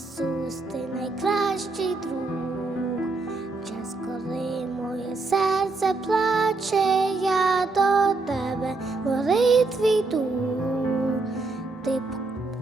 Ісус, ти найкращий друг. Час, коли моє серце плаче, я до тебе молитві йду. Ти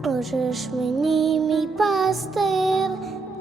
поможеш мені, мій пастир,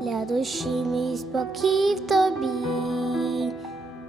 для душі мій спокій в тобі.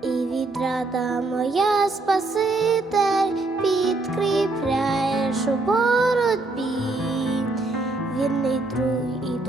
І відрада моя Спаситель підкріпляєш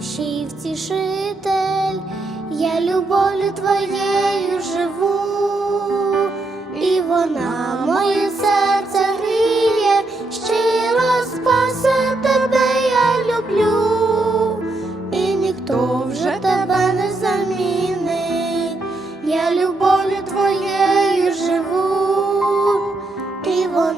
душі втішитель, я любов'ю твоєю живу,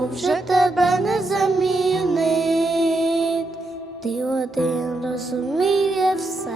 вже тебе не замінить. Ти один розуміє все,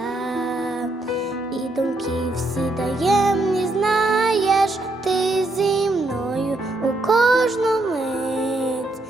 і думки всі таємні знаєш, ти зі мною у кожну мить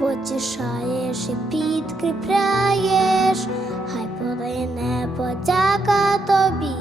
потішаєш і підкріпляєш, хай полине подяка тобі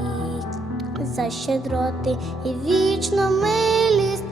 за щедроти і вічну милість.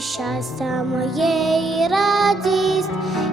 Щастя моє і радість,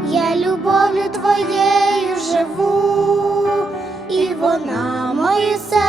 я любов'ю твоєю живу, і вона моє серце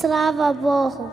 Слава Богу!